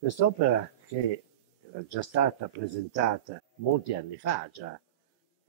Quest'opera che era già stata presentata molti anni fa già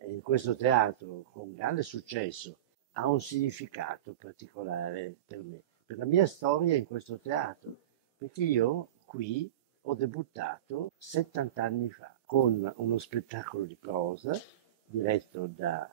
in questo teatro con grande successo ha un significato particolare per me, per la mia storia in questo teatro, perché io qui ho debuttato 70 anni fa con uno spettacolo di prosa diretto da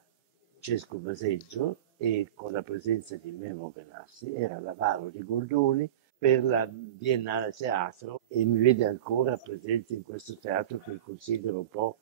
Cesco Baseggio e con la presenza di Memo Benassi, era l'avaro di Goldoni per la Biennale Teatro e mi vede ancora presente in questo teatro che considero un po'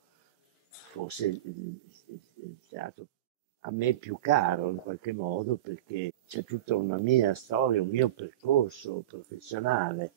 forse il, teatro a me più caro in qualche modo perché c'è tutta una mia storia, un mio percorso professionale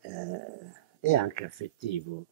eh, e anche affettivo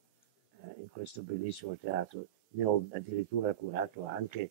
eh, in questo bellissimo teatro. Ne ho addirittura curato anche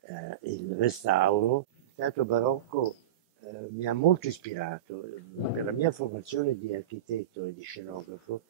eh, il restauro. Il teatro barocco eh, mi ha molto ispirato. Per la mia formazione di architetto e di scenografo,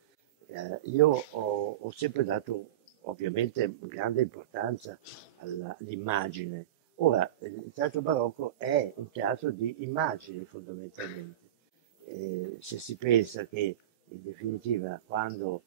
eh, io ho, ho, sempre dato ovviamente grande importanza all'immagine. Ora, il teatro barocco è un teatro di immagini fondamentalmente. Eh, se si pensa che in definitiva quando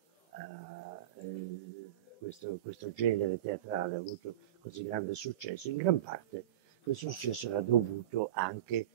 eh, questo, questo genere teatrale ha avuto così grande successo, in gran parte questo successo era dovuto anche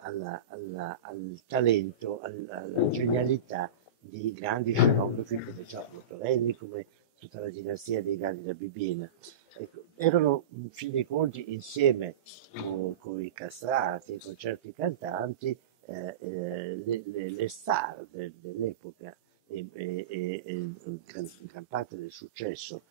alla, alla, al talento, alla, alla, genialità di grandi scenografi come Giacomo Torelli, come tutta la dinastia dei Galli da Bibina. Ecco, erano in fin dei conti insieme con, con i castrati con certi cantanti eh, eh, le, le, le, star de, dell'epoca e, e, e, e gran, gran, parte del successo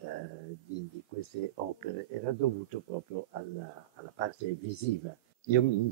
eh, di, di, queste opere era dovuto proprio alla, alla parte visiva. Io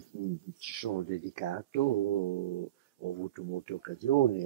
ci sono dedicato, ho, avuto molte occasioni,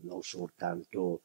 non soltanto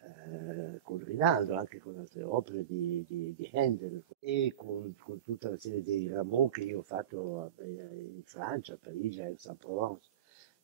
eh, con Rinaldo, anche con altre opere di, di, di Handel e con, con, tutta la serie dei Rameau che io ho fatto in Francia, a Parigi, a Aix-en-Provence.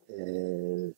Eh,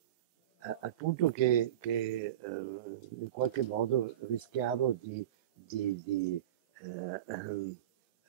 al punto che, che eh, in qualche modo rischiavo di, di, di, eh, ehm,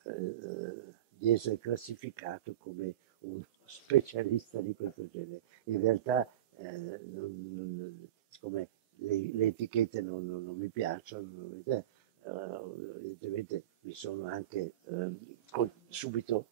eh, di, essere classificato come un specialista di questo genere. In realtà, eh, non, non, siccome le, le, etichette non, non mi piacciono, eh, evidentemente mi sono anche subito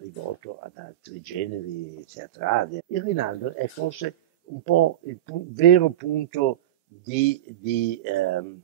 rivolto ad altri generi teatrali. Il Rinaldo è forse un po' il pu- vero punto di, di, ehm,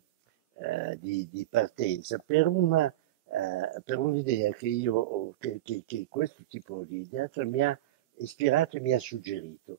eh, di, di partenza per, una, eh, per un'idea che io che, che, che, questo tipo di teatro mi ha ispirato e mi ha suggerito.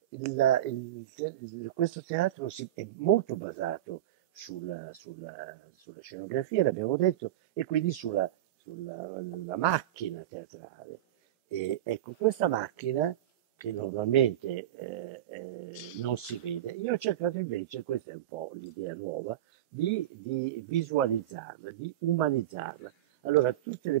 Il, il, il, questo teatro si, è molto basato sulla, sulla, sulla, scenografia, l'abbiamo detto, e quindi sulla, sulla macchina teatrale. E ecco, questa macchina che normalmente eh, eh, non si vede. Io ho cercato invece, questa è un po' l'idea nuova, di, di visualizzarla, di umanizzarla. Allora tutte le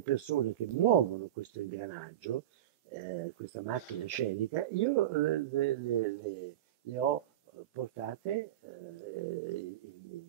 persone che muovono questo ingranaggio, eh, questa macchina scenica, io le, le, le, le ho portate eh, in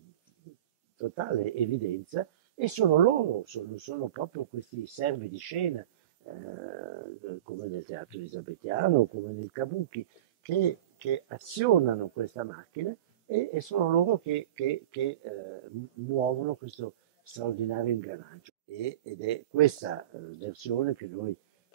totale evidenza e sono loro, sono, sono proprio questi servi di scena eh, come nel teatro elisabettiano, come nel Kabuki, che, che azionano questa macchina e, e sono loro che, che, che eh, muovono questo straordinario ingranaggio. E, ed è questa eh, versione che noi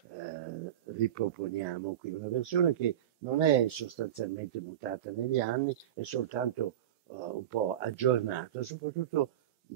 eh, riproponiamo qui, una versione che non è sostanzialmente mutata negli anni, è soltanto uh, un po' aggiornata, soprattutto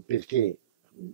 perché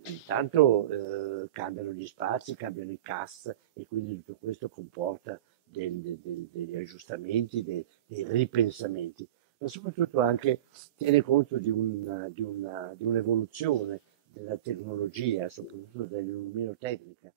intanto eh, cambiano gli spazi, cambiano i cast e quindi tutto questo comporta del, del, degli aggiustamenti, dei, dei, ripensamenti, ma soprattutto anche tiene conto di, una, di, una, di un'evoluzione della tecnologia, soprattutto dell'illuminotecnica.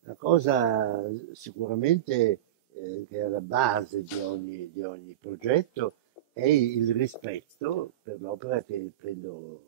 La cosa sicuramente eh, che è alla base di ogni, di ogni progetto è il rispetto per l'opera che prendo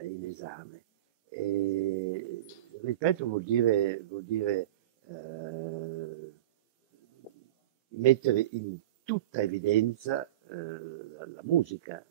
eh, in esame e, ripeto, vuol dire, vuol dire eh, mettere in tutta evidenza eh, la musica,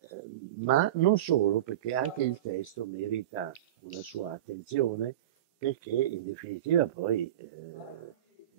eh, ma non solo, perché anche il testo merita una sua attenzione, perché in definitiva poi eh,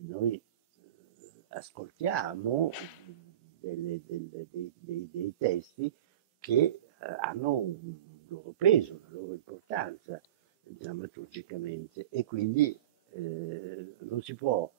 noi ascoltiamo delle, delle, dei, dei, dei, testi che eh, hanno un loro peso, una loro importanza drammaturgicamente. E quindi eh, non si può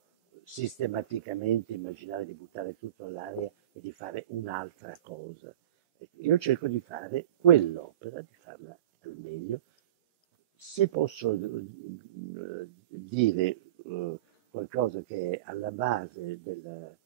sistematicamente immaginare di buttare tutto all'aria e di fare un'altra cosa. Io cerco di fare quell'opera, di farla al meglio. Se posso eh, dire eh, qualcosa che è alla base del,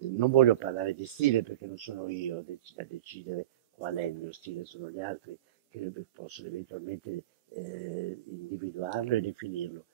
non voglio parlare di stile perché non sono io a decidere qual è il mio stile, sono gli altri che possono eventualmente eh, individuarlo e definirlo.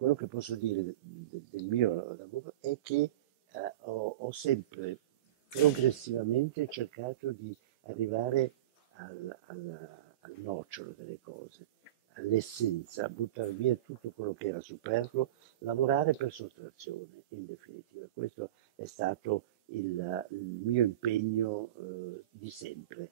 Quello che posso dire del mio lavoro è che eh, ho, ho, sempre progressivamente cercato di arrivare al, al, al nocciolo delle cose, all'essenza, buttare via tutto quello che era superfluo, lavorare per sottrazione, in definitiva. Questo è stato il, il mio impegno eh, di sempre.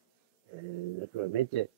Eh, naturalmente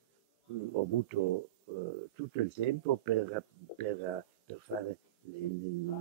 mh, ho avuto eh, tutto il tempo per, per, per fare le,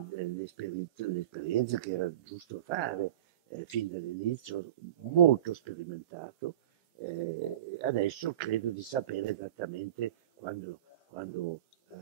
le, le, esperienze, le, esperienze, che era giusto fare eh, fin dall'inizio, molto sperimentato. Eh, adesso credo di sapere esattamente quando, quando eh,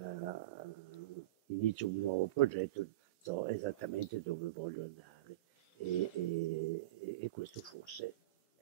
inizio un nuovo progetto, so esattamente dove voglio andare e, e, e questo forse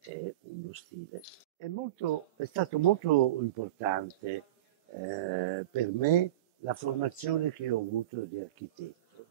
è uno stile. È, molto, è stato molto importante eh, per me la formazione che ho avuto di architetto.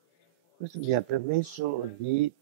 Questo mi ha permesso di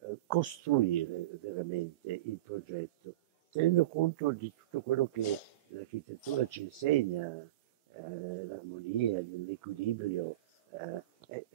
eh, costruire veramente il progetto, tenendo conto di tutto quello che l'architettura ci insegna, eh, l'armonia, l'equilibrio. Eh,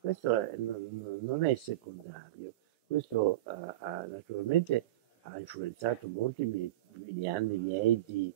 questo è, non, è secondario, questo ha, naturalmente ha influenzato molti miei, gli anni miei di,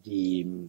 di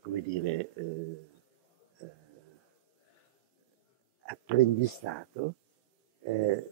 come dire, eh, eh, apprendistato eh,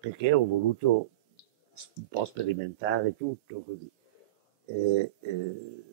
perché ho voluto un po' sperimentare tutto così. Eh, eh,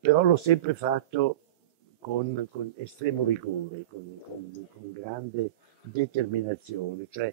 però l'ho sempre fatto con, con estremo rigore, con, con, con, grande determinazione, cioè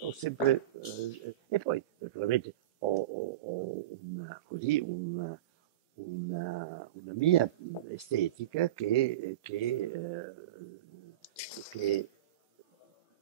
ho sempre, eh, e poi naturalmente ho, ho, ho una, così una, mia estetica che, che, eh, che,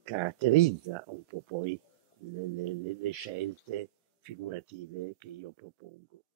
caratterizza un po' poi le, le, le scelte figurative che io propongo.